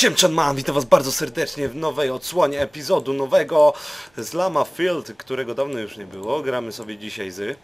Siemczan mam, witam was bardzo serdecznie w nowej odsłonie epizodu nowego z Lama Field, którego dawno już nie było. Gramy sobie dzisiaj z,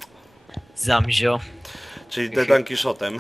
Zamzio. czyli The Quixotem,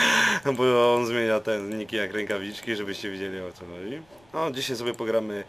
bo on zmienia ten niki jak rękawiczki, żebyście wiedzieli o co chodzi. No, dzisiaj sobie pogramy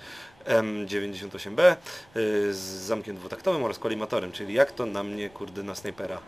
M98B y, z zamkiem dwutaktowym oraz kolimatorem, czyli jak to na mnie, kurde, na snajpera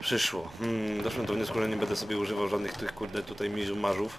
przyszło. Hmm, doszłem do wniosku, że nie będę sobie używał żadnych tych, kurde, tutaj marzów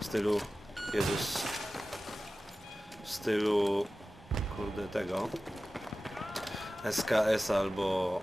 w stylu Jezus w stylu kurde tego SKS albo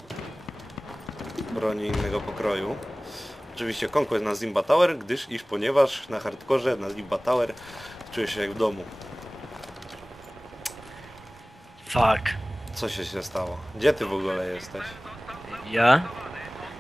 broni innego pokroju. Oczywiście Conquest na Zimba Tower, gdyż iż ponieważ na hardkorze na Zimba Tower czuję się jak w domu. Fuck. Co się się stało? Gdzie ty w ogóle jesteś? Ja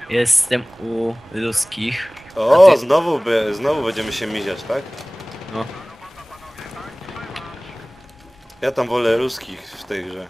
jestem u ruskich. O, znowu, by, znowu będziemy się miziać, tak? Ja tam wolę ruskich w tej grze.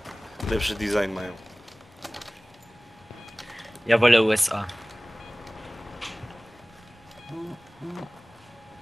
Lepszy design mają. Ja wolę USA.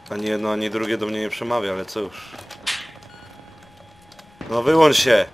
Ani jedno, ani drugie do mnie nie przemawia, ale cóż. No wyłącz się!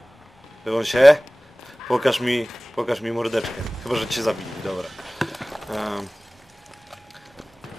Wyłącz się! Pokaż mi, pokaż mi mordeczkę. Chyba, że cię zabili, dobra. Em,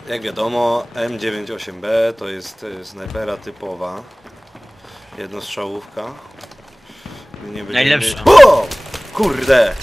jak wiadomo, M98B to jest e, snajpera typowa. Jednostrzałówka. Nie będziemy mieć- O! Kurde!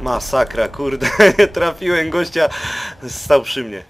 Masakra, kurde. Trafiłem gościa, stał przy mnie.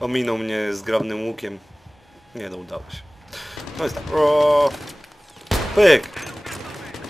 Ominął mnie zgrabnym łukiem. Nie, no udało się. No jest tak. O! Pyk!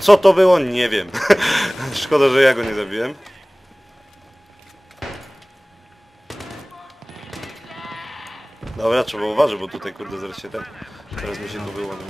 Co to było? Nie wiem. Szkoda, że ja go nie zabiłem. Dobra, trzeba uważać, bo tutaj kurde zaraz się ten... Teraz mi się tu wyłonił.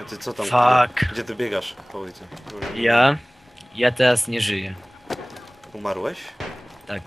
A ty co tam? Fuck. Gdzie, gdzie ty biegasz po ulicy? Ja? Ja teraz nie żyję. Umarłeś? Tak.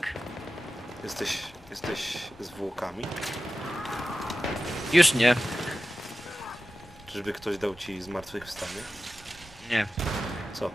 Jesteś... Jesteś zwłokami? Już nie. Czyżby ktoś dał ci zmartwychwstanie? Nie. Co?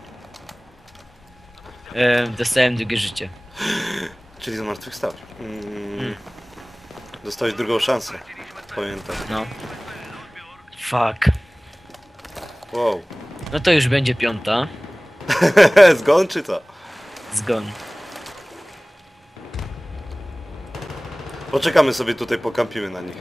E, dostałem drugie życie. Czyli zmartwychwstałeś. Mm. Mm. Dostałeś drugą szansę. Pamiętam. No. Fuck. Wow. No to już będzie piąta. Zgon czy co? Zgon. Poczekamy sobie tutaj, pokampimy na nich.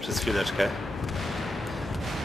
Przez chwileczkę.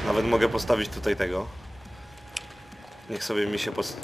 Nawet mogę postawić tutaj tego. Niech sobie mi się pos...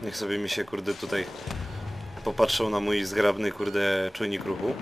Niech sobie mi się kurde tutaj popatrzą na mój zgrabny kurde czujnik ruchu.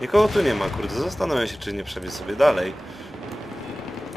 Nikogo tu nie ma kurde, zastanawiam się czy nie przebiec sobie dalej.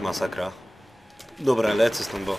Masakra. Dobra, lecę stąd, bo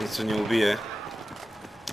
nic tu nie ubije.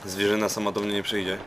Zwierzyna sama do mnie nie przyjdzie.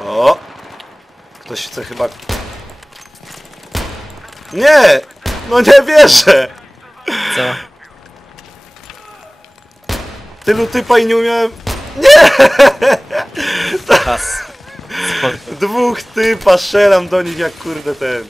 O! Ktoś chce chyba... Nie! No nie wierzę! Co? Tylu typa i nie umiałem... Pas. Dwóch typa, strzelam do nich jak kurde ten...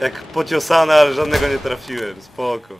Jak pociosana, ale żadnego nie trafiłem. Spoko.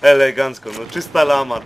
Elegancko, no czysta lama.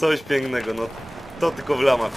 Coś pięknego, no to tylko w lamach.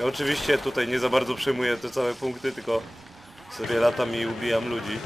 Ja oczywiście tutaj nie za bardzo przejmuję te całe punkty, tylko sobie latam i ubijam ludzi.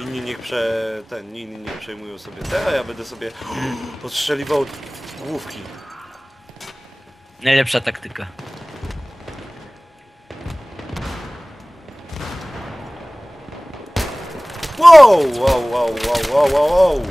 Inni niech prze... ten, inni niech przejmują sobie te, a ja będę sobie odstrzeliwał główki. Najlepsza taktyka. Wow, wow, wow, wow, wow, wow, wow.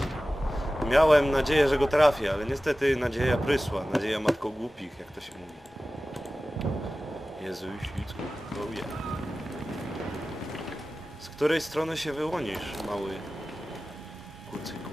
Miałem nadzieję, że go trafię, ale niestety nadzieja prysła. Nadzieja matko głupich, jak to się mówi. Jezuślicku, oh yeah. Z której strony się wyłonisz, mały kucyku?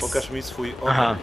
Pokaż mi swój ogon. Aha.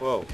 Wow.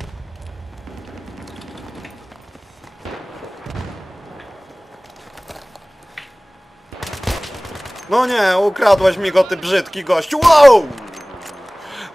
No nie, ukradłaś mi go, ty brzydki gościu. Wow!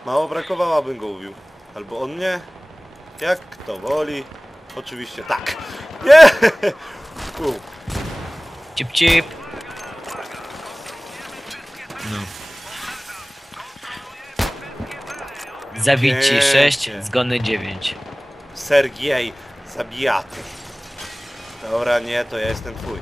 Mało brakowało, abym go ubił. Albo on mnie. Jak kto woli. Oczywiście tak. Nie! U. Cip cip. No. Zabici Pięknie. 6, zgony 9. Sergiej, zabijaty. Dobra, nie, to ja jestem twój.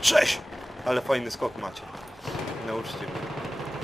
Cześć! Ale fajny skok macie. Nauczcie mnie.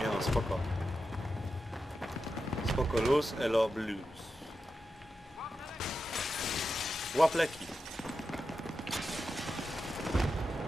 Nie no, spoko. Spoko luz, elo blues. Łapleki.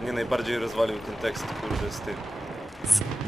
Mnie najbardziej rozwalił ten tekst, kurde, z tym.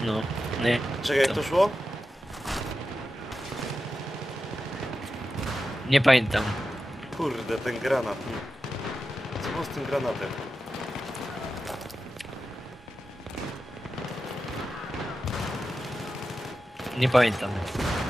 No, nie. Czekaj, jak to szło? Nie pamiętam. Kurde, ten granat. Co było z tym granatem? Nie pamiętam.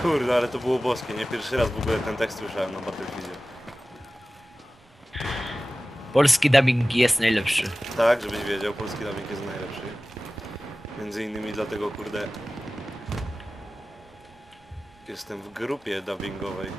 Kurde, ale to było boskie, nie? Pierwszy raz w ogóle ten tekst słyszałem na Battlefieldzie. Polski dubbing jest najlepszy. Tak, żebyś wiedział, polski dubbing jest najlepszy. Między innymi dlatego, kurde... Jestem w grupie dubbingowej.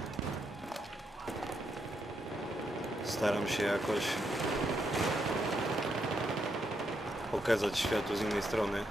Staram się jakoś... Pokazać światu z innej strony.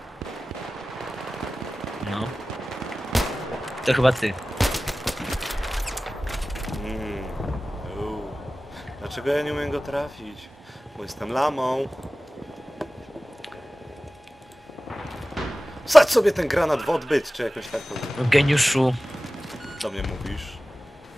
No. To chyba ty. Mm. Uuu. Dlaczego ja nie umiem go trafić? Bo jestem lamą. Wsadź sobie ten granat w odbyt, czy jakoś tak No, geniuszu. do mnie mówisz.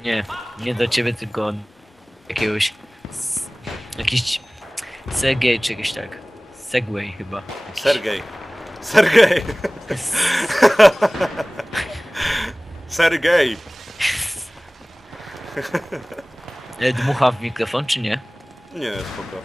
Nie, nie do ciebie, tylko jakiegoś... s- Jakiś... Segway czy jakiś tak. Segway chyba. Sergej. Sergej! Sergej! E, Dmucha w mikrofon, czy nie? Nie, spoko.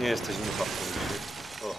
Nie jesteś dzisiaj. O.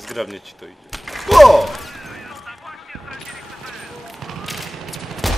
Zgrabnie ci to idzie. O!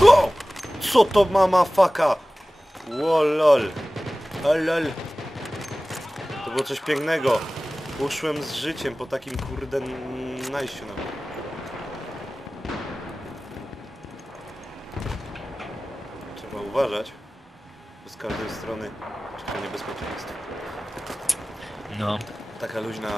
O! Co to mama faka? Łolol. Lol. To było coś pięknego. Uszłem z życiem po takim kurde najściu na mnie. Trzeba uważać. Bo z każdej strony czeka niebezpieczeństwo. No. Taka luźna...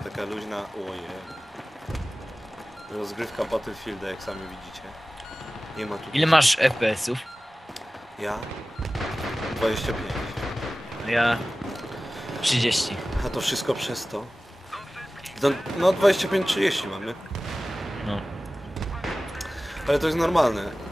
E, taka luźna... Oje. Rozgrywka Battlefielda, jak sami widzicie. Nie ma tu... Ile masz FPS-ów? Ja? 25. A Ja... 30. A to wszystko przez to? No, no 25-30 mamy. No. Ale to jest normalne.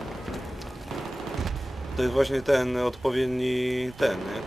To jest właśnie ten odpowiedni ten, nie?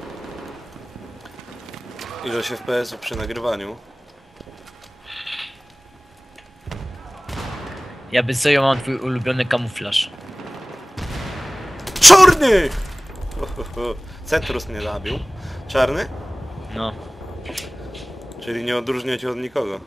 Ilość FPS-ów przy nagrywaniu. Ja by sobie mam twój ulubiony kamuflaż. Czarny! Cetrus mnie zabił. Czarny? No. Czyli nie odróżnia cię od nikogo.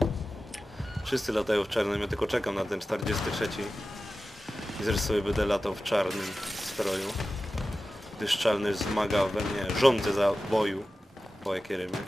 Wszyscy latają w czarnym, ja tylko czekam na ten 43. I zresztą sobie będę latał w czarnym stroju. Gdyż czarny zmaga we mnie żądze za boju. O jakie rymy.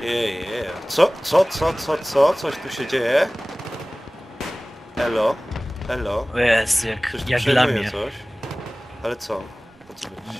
Jeje. Co? Co? Co? Co? Co? Coś tu się dzieje? Elo? Elo? O jest, jak, Coś tu jak dla mnie. coś. Ale co? O co chodzi?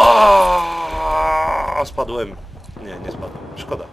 Aaaa! Spadłem. Nie, nie spadłem. Szkoda.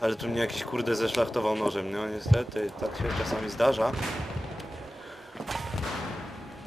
Ale tu mnie jakiś kurde zeszlachtował nożem. No niestety, tak się czasami zdarza.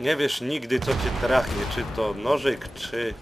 Nie wiesz nigdy co cię trafnie, czy to nożyk, czy...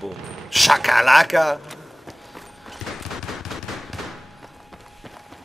Bum. Szakalaka!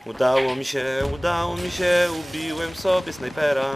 Udało mi się, udało mi się, ubiłem sobie snajpera.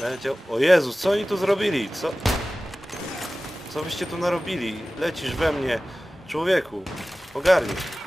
Leciał... O Jezus, co oni tu zrobili? Co... Co byście tu narobili? Lecisz we mnie. Człowieku, ogarnij.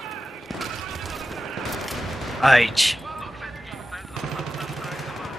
Ajdź.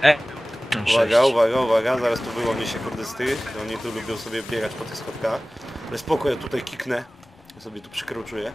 E. Uwaga, uwaga, uwaga, zaraz tu wyłonię się kurde z tych. Oni tu lubią sobie biegać po tych schodkach. Ale spoko, ja tutaj kiknę. Ja sobie tu przykroczyję.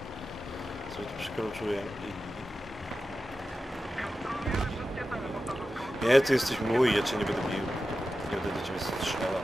Sobie tu przykroczyję i... Nie, ty jesteś mój, ja cię nie będę bił. Nie będę do ciebie strzelał.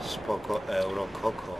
Spoko, euro, koko.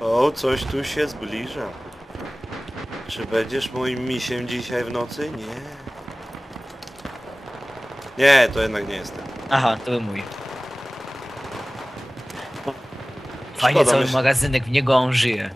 O, coś tu się zbliża. Czy będziesz moim misiem dzisiaj w nocy? Nie. Nie, to jednak nie jestem. Aha, to był mój. Fajnie Szkoda, cały myśl- magazynek, w niego on żyje.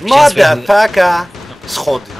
Motherfucker! Schody.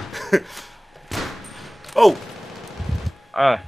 o! A,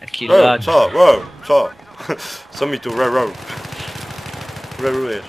jaki Wow, lag. co? Wow, co? Co mi tu ro? Rerujesz.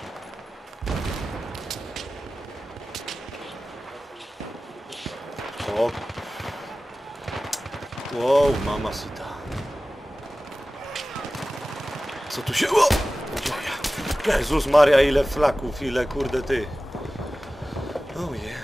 O. Wow, mama sita. Co tu się... O! dzieje? Jezus Maria, ile flaków, ile kurde ty. Oh yeah.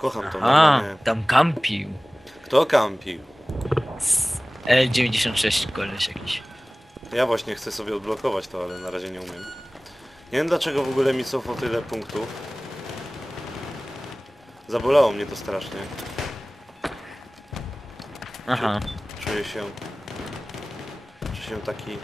Kocham to A, normalnie. tam kampił. Kto kampił? S- L96 koleś jakiś. Ja właśnie chcę sobie odblokować to, ale na razie nie umiem. Nie wiem dlaczego w ogóle mi cofło tyle punktów. Zabolało mnie to strasznie. Aha. Czuję się... Czuję się taki...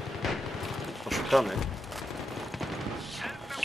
oszukany.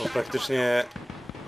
Bo praktycznie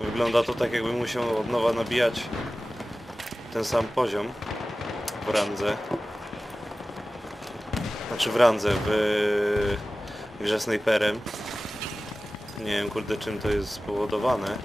wygląda to tak jakbym musiał od nowa nabijać ten sam poziom w randze. Znaczy w randze, w grze snajperem. Nie wiem kurde czym to jest spowodowane.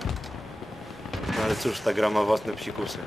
No ale cóż, ta gra ma własne psikusy.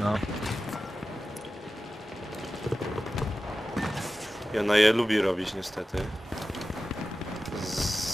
No. I ona je lubi robić niestety.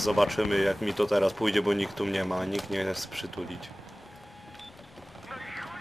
Zobaczymy jak mi to teraz pójdzie, bo nikt tu nie ma, nikt nie chce przytulić.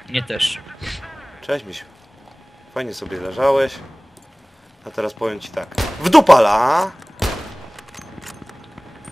Nie też. Cześć misiu. Fajnie sobie leżałeś. A teraz powiem ci tak. W dupala!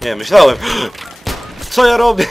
Nie, myślałem. Co ja robię?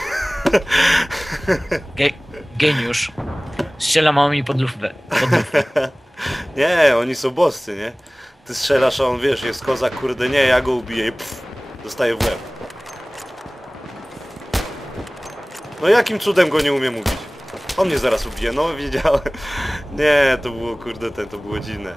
Ge geniusz. Strzela mało mi pod lufę. Pod lufę. Nie, oni są boscy, nie? Ty strzelasz, a on wiesz, jest kozak, kurde, nie, ja go ubiję i pff, dostaję w łeb. No jakim cudem go nie umiem ubić? On mnie zaraz ubije, no wiedziałem. Nie, to było kurde ten, to było dziwne.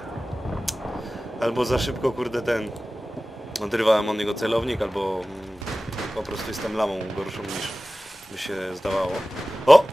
Albo za szybko kurde ten. Odrywałem od niego celownik, albo mm, po prostu jestem lamą gorszą niż by się zdawało. O!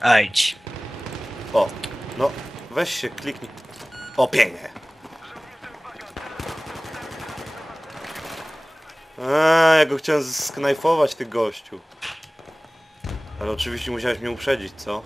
Ajdź. O! No, weź się, kliknij. O, pięknie! A, ja go chciałem sknajfować, ty gościu. Ale oczywiście musiałeś mnie uprzedzić, co?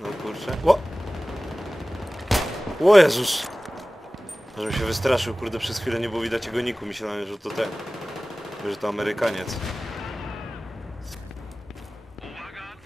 No kurczę. Ło! O Jezus! Żebym się wystraszył, kurde, przez chwilę nie było widać jego niku. Myślałem, że to ten... Że to Amerykaniec.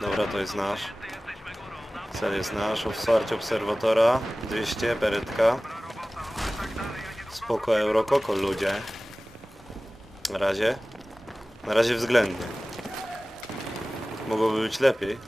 Dobra, to jest nasz. Cel jest nasz. Wsparcie obserwatora. 200, beretka. Spoko, Eurokoko, ludzie. Na razie. Na razie względnie. Mogłoby być lepiej.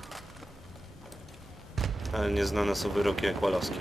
Ale nieznane są wyroki Ekłalowskie.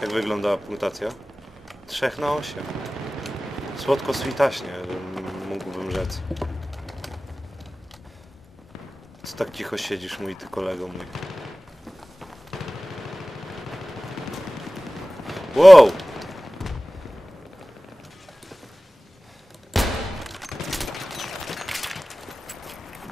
Jak wygląda punktacja? 3 na 8. Słodko switaśnie, mógłbym rzec. Co tak cicho siedzisz, mój ty kolego mój? Wow!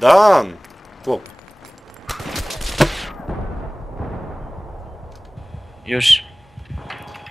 Dan! Wow. Już.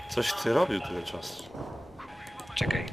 Coś ty robił tyle czasu. Czekaj.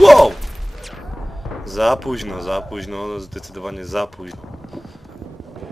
Wow! Za późno, za późno, zdecydowanie za późno.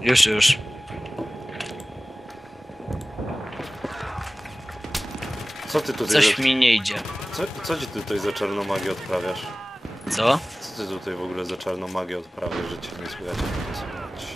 Już, już. Co ty tutaj Coś za... mi nie idzie. Co, co ci ty tutaj za czarną magię odprawiasz? Co? Ty tutaj w ogóle za czarną magię odprawiasz, że cię nie słychać? Nie słychać.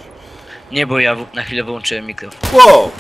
Nie, bo ja w- na chwilę wyłączyłem mikrofon. Wow!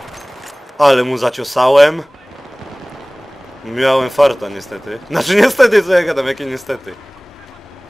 Ale mu zaciosałem. Miałem farta niestety. Znaczy niestety, co ja gadam, jakie niestety.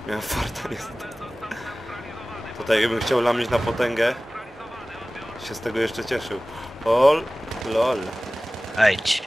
Miałem farta niestety. Tutaj jakbym chciał lamić na potęgę. Się z tego jeszcze cieszył. Ol, lol. Ajdź.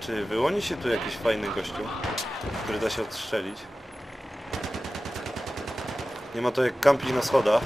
Czy wyłoni się tu jakiś fajny gościu, który da się odstrzelić? Nie ma to jak kampić na schodach.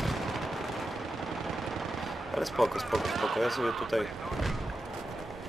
Ale spoko, spoko, spoko. Ja sobie tutaj...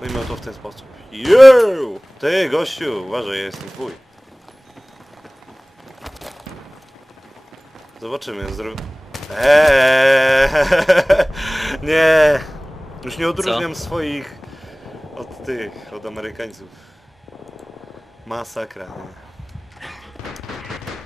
Ujmę to w ten sposób. Jeuu! Ty, gościu! Uważaj, ja jestem twój. Zobaczymy. Zro... Eee, nie. Już nie odróżniam swoich od tych, od Amerykańców. Masakra. nie.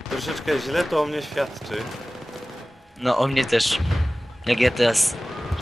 Troszeczkę źle to o mnie świadczy. No o mnie też. Jak ja teraz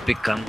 pykam,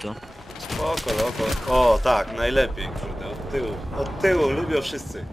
to Spoko, loko. O, tak, najlepiej, kurde, od tyłu. Od tyłu, lubią wszyscy.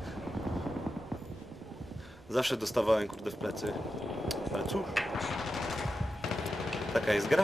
Zawsze dostawałem, kurde, w plecy. Ale cóż. Taka jest gra.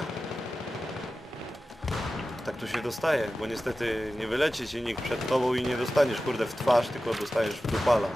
Tak tu się dostaje, bo niestety nie wyleci ci nikt przed tobą i nie dostaniesz, kurde, w twarz, tylko dostaniesz w dupala.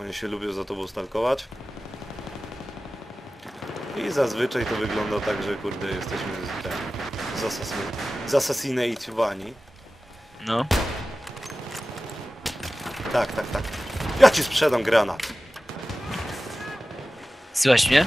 Oni się lubią za tobą stalkować. I zazwyczaj to wygląda tak, że kurde jesteśmy z- ten, zasasy- zasassinatowani. no. Tak, tak, tak. Ja ci sprzedam granat. Słychać mnie?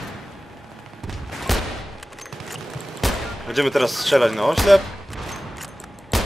Będziemy teraz strzelać na oślep.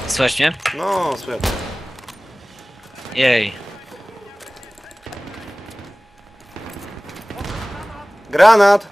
Słychać mnie? No, słychać. Jej. Granat!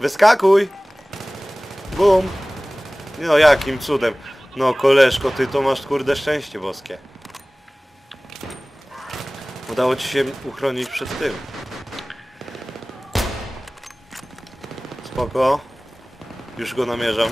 Wyskakuj! Bum! No jakim cudem. No koleżko, ty to masz kurde szczęście boskie. Udało ci się uchronić przed tym. Spoko. Już go namierzam.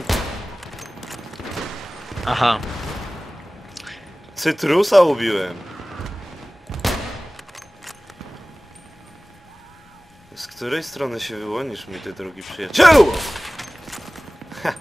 Aha. Cytrusa ubiłem. Z której strony się wyłonisz mi ty drogi przyjacielu?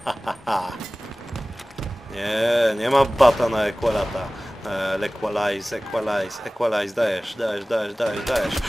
nie, nie ma bata na equalata. E, equalize, equalize, equalize, dajesz, dajesz, dajesz, dajesz, dajesz.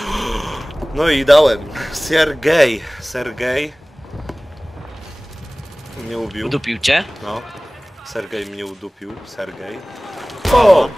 No i dałem. Sergej, Sergej. Mnie ubił. Udupił cię? No. Sergej mnie udupił. Sergej. O!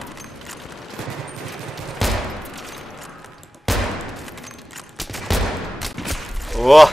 Ło!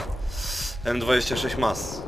M26 mas.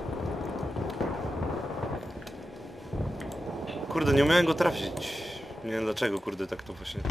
Kurde, nie umiałem go trafić. Nie wiem dlaczego, kurde, tak to właśnie...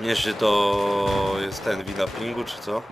Nie czy to jest ten wina pingu, czy co?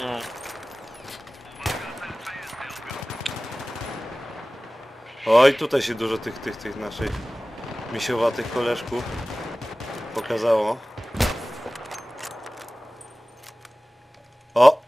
No. Oj, tutaj się dużo tych, tych, tych naszych misiowatych koleżków pokazało. O!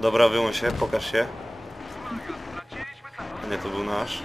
Dobra, wyłącz się, pokaż się. Nie, to był nasz.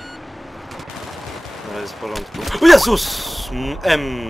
Ale jest w porządku. O Jezus! M-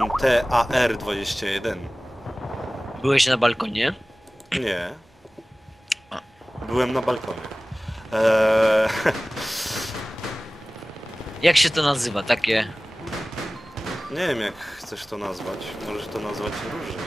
MTAR 21. Byłeś na balkonie? Nie. Byłem na balkonie. Eee, Jak się to nazywa? Takie... nie wiem jak chcesz to nazwać. Możesz to nazwać różnie.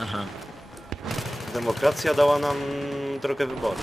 Aha. Demokracja dała nam drogę wyboru.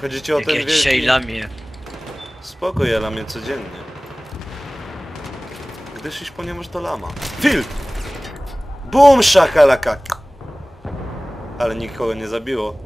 Chodzi ci o Jak ten ja wielki... dzisiaj lamię. Spoko, ja lamię codziennie. Gdyż iż ponieważ to lama. Fil! Bum, szakalaka! Ale nikogo nie zabiło.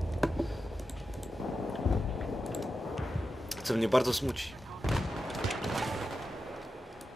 Co mnie bardzo smuci.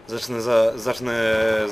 Zacznę, za, zacznę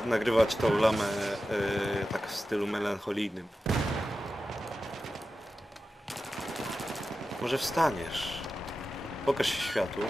nagrywać tą lamę yy, tak w stylu melancholijnym. Może wstaniesz? Pokaż się światu.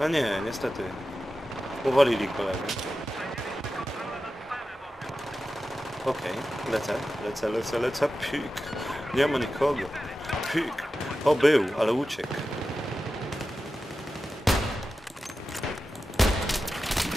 A nie, niestety. Uwalili kolegę. Okej, lecę, lecę, lecę, lecę, pik. Nie ma nikogo. Pik. O, był, ale uciekł.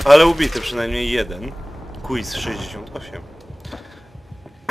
Ale ubity przynajmniej jeden. Quiz 68.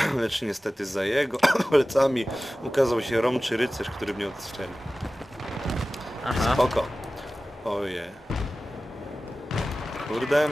Lecz niestety za jego plecami ukazał się rączy rycerz, który mnie odstrzelił. Aha. Spoko. Oje. Kurde.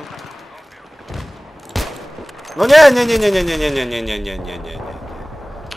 No nie, nie, nie, nie, nie, nie, nie, nie, nie, nie, nie, nie, nie, nie.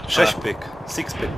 Sześć pyk, six pyk.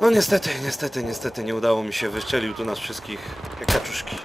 No niestety, niestety, niestety nie udało mi się. Wyszczelił tu nas wszystkich jak kaczuszki.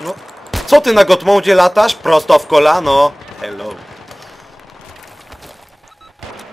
No. Co ty na Gotmodzie latasz? Prosto w kolano. Hello.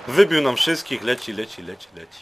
Wybił nam wszystkich. Leci, leci, leci, leci.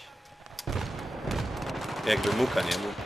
Jakby muka nie mógł.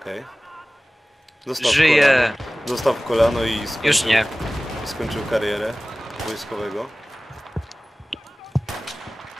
Okej. Dostał w Żyje. kolano. Dostał w kolano i skończył, Już nie. i skończył karierę wojskowego.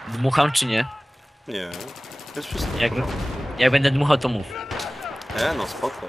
Dmucham czy nie? Nie, to jest wszystko. Jak, jak będę dmuchał, to mów. E, no spoko.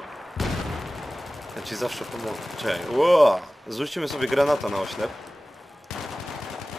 Ja ci zawsze pomogę. Czekaj, Ło! Zrzucimy sobie granata na oślep.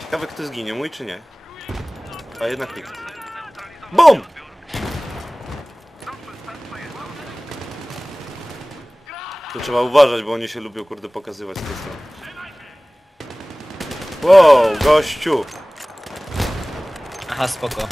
Ciekawe kto zginie, mój czy nie? A jednak nikt. BUM! Tu trzeba uważać, bo oni się lubią kurde pokazywać z tej strony. Wow, gościu! Aha, spoko.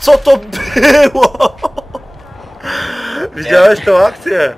Co to było? Widziałeś tą akcję?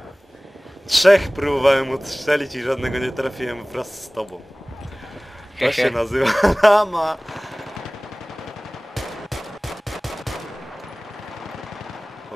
Trzech próbowałem odstrzelić i żadnego nie trafiłem wraz z tobą. To się nazywa lama.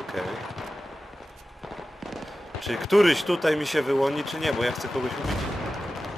Okej. Czy któryś tutaj mi się wyłoni, czy nie? Bo ja chcę kogoś ubić.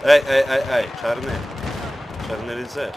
Ej, ej, ej, ej, czarny. Czarny rycerz.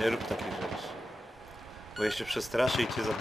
Nie rób takich rzeczy. Bo jeszcze przestraszy i cię za...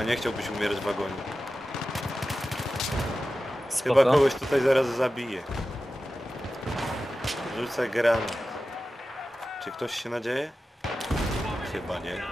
A nie chciałbyś umierać w wagonie. Chyba Spoko. kogoś tutaj zaraz zabije. Rzucę granat. Czy ktoś się nadzieje? Chyba nie.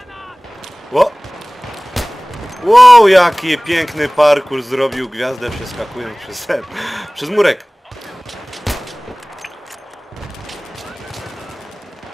Wow, jaki piękny parkour zrobił gwiazdę przeskakując przez przez murek.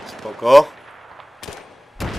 Spoko.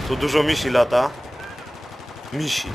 Tu dużo misi lata. Misi.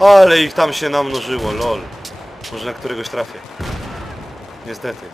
Ale ich tam się namnożyło, lol. Może na któregoś trafię. Niestety.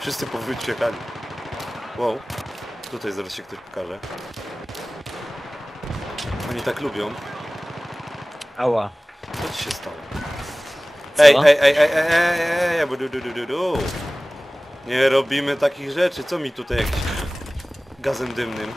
Wszyscy powyciekali. Wow. Tutaj zaraz się ktoś pokaże. Oni tak lubią. Ała. Co ci się stało? Co? Ej, ej, ej, ej, ej, ej, ej, bu, du, du, du, du, du. Nie robimy takich rzeczy. Co mi tutaj jakiś gazem dymnym?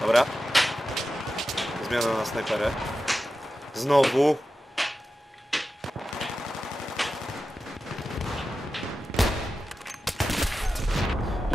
Dobra. Zmiana na snajperę. Znowu.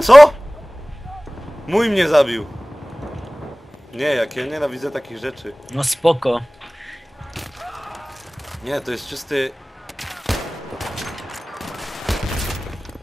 Co? Mój mnie zabił. Nie, jak ja nienawidzę takich rzeczy. No spoko. Nie, to jest czysty...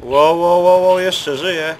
Wow, wow, wow, wow, jeszcze żyje.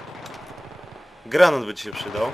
Granat by ci się przydał.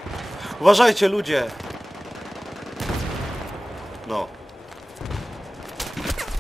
Uważajcie ludzie! No.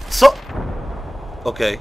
Co? Okej.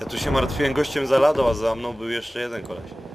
Ja tu się martwiłem gościem za ladą, a za mną był jeszcze jeden koleś.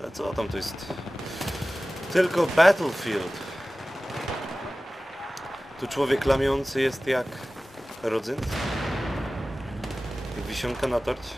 Ale co tam to jest? Tylko Battlefield. Tu człowiek lamiący jest jak rodzynt? Jak wisionka na torcie?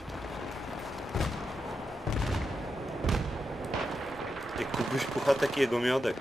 Jak Kubuś Puchatek i jego miodek.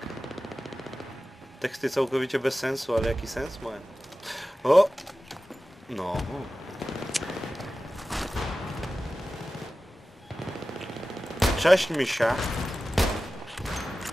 Teksty całkowicie bez sensu, ale jaki sens mają? O! No. Cześć misia.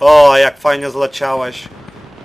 O, jak fajnie zleciałeś.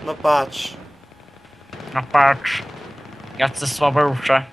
No patrz. No patrz. Ja chcę słabeusze.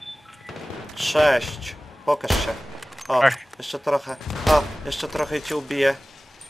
Cześć. Pokaż się. O, Cześć. jeszcze trochę. O, jeszcze trochę i cię ubiję.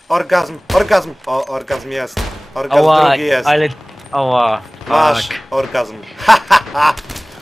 Orgazm, orgazm. O, orgazm jest. Orgazm Ała, drugi jest. ale... Ała. Masz Tak. orgazm. Ha, ha, ha.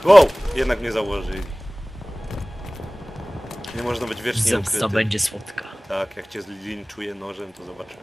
Wow, jednak nie założyli. Nie można być wiecznie Zemsta ukryty. będzie słodka. Tak, jak cię zlinczuje nożem, to zobaczymy.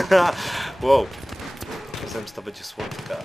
wow. Zemsta będzie słodka.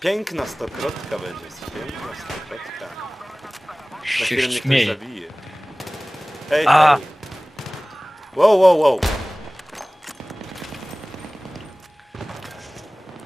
Piękna stokrotka będzie. Piękna stokrotka. Na chwilę mnie ktoś zabije. Hej, A. hej. Wow, wow, wow.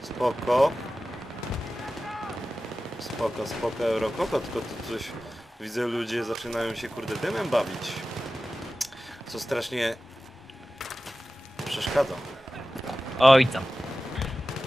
Spoko. Spoko, spoko, Eurokoko, tylko tu coś... Widzę, ludzie zaczynają się kurde dymem bawić. Co strasznie... przeszkadza. Oj tam.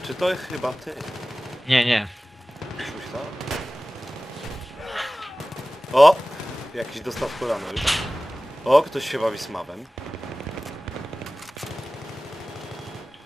Czy to chyba ty? Nie, nie. Coś tam? O! Jakiś dostaw kolano już. O, ktoś się bawi z mawem.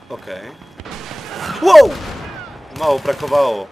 Okej. Wow! Mało brakowało.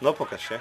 No pokaż się.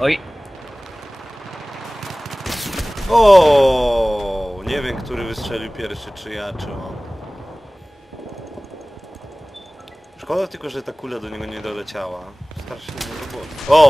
Oj. O! Nie wiem, który wystrzelił pierwszy, czy ja, czy on. Szkoda tylko, że ta kula do niego nie doleciała. Strasznie nie było.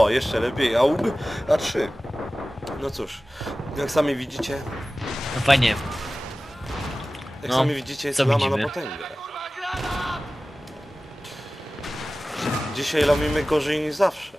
O, jeszcze lepiej. Aub, A3. No cóż, jak sami widzicie, No fajnie. jak No, sami widzicie, jest lama widzimy? na potęgę. Dzisiaj lamimy gorzej niż zawsze.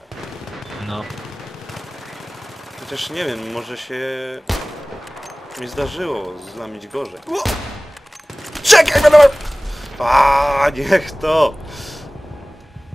No. Chociaż nie wiem, może się mi zdarzyło zlamić gorzej. Ło! Czekaj, będę... A, niech to!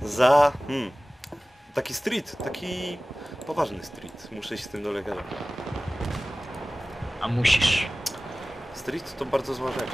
Za... Hmm, taki street, taki poważny street. Muszę iść z tym do lekarza. A musisz. Street to bardzo zła rzecz.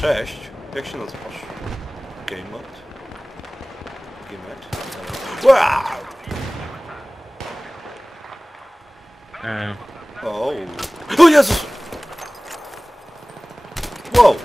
Cześć, jak się nazywasz? Gamebot? Wow! E, O, o Jezus! Wow!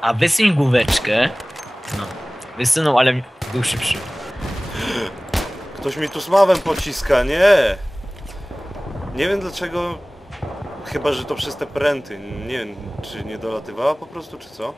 a wysuń główeczkę. No. Wysunął, ale był szybszy. Ktoś mi tu smawem pociska, nie! Nie wiem dlaczego... Chyba, że to przez te pręty. Nie wiem, czy nie dolatywała po prostu, czy co?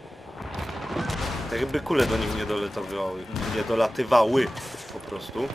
Tak jakby kule do nich nie dolatywały. Nie dolatywały po prostu.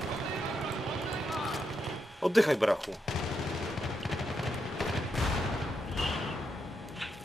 Oddychaj, brachu.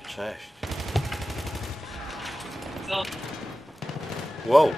Cześć. Co? Wow.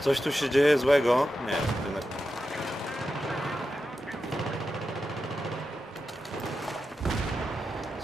Coś tu się dzieje złego? Nie, jednak.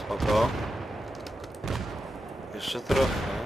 Spoko. Jeszcze trochę.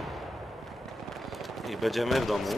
I będziemy w domu.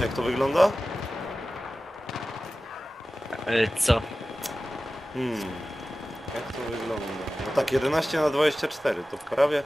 Jak to wygląda? E, co? Hmm. Jak to wygląda? No tak, 11 na 24, to prawie...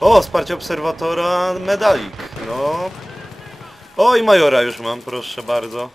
O, wsparcie obserwatora, medalik, no. O, i majora już mam, proszę bardzo.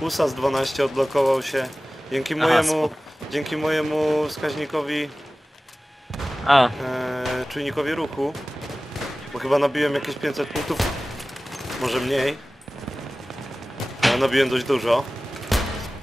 USAS 12 odblokował się. Dzięki Aha, mojemu, dzięki mojemu wskaźnikowi, A, e, czujnikowi ruchu. Bo chyba nabiłem jakieś 500 punktów, może mniej. Ale nabiłem dość dużo.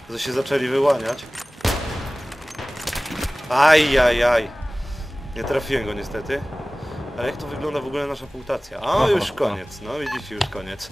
To się zaczęli wyłaniać. Aj, aj, aj. Nie trafiłem go niestety. Ale jak to wygląda w ogóle nasza punktacja? A, Oho, już koniec. No widzicie, już koniec.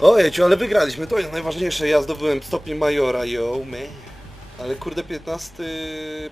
Ojejciu, ale wygraliśmy. To jest najważniejsze. Ja zdobyłem stopień majora, yo, me. Ale kurde, 15,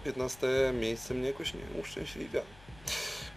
15 miejsce mnie jakoś nie uszczęśliwia.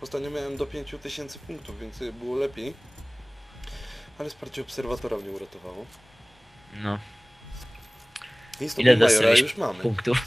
Ostatnio miałem do 5000 punktów, więc było lepiej. Ale wsparcie obserwatora mnie uratowało. no. I stopień Ile majora dostałeś już mamy. punktów?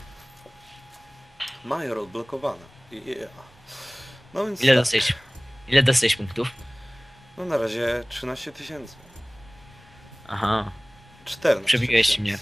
Major odblokowana. Yeah. No więc Ile tak. dostałeś? Ile dostałeś punktów? No na razie 13 tysięcy. Aha. 14 Przebiłeś tysięcy. mnie.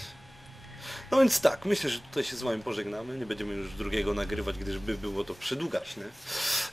No więc tak, myślę, że tutaj się z wami pożegnamy. Nie będziemy już drugiego nagrywać, gdyż by było to przydługaśne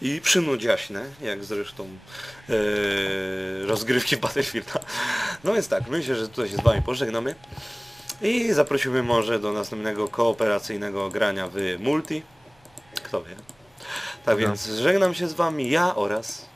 i przynudziaśne, jak zresztą e, rozgrywki Battlefielda. No więc tak, myślę, że tutaj się z wami pożegnamy i zaprosimy może do następnego kooperacyjnego grania w multi. Kto wie. Tak więc żegnam się z wami ja oraz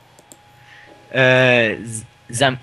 Eee, z- zam...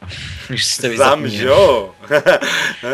Już sobie zapomniałem. Zamzio! no,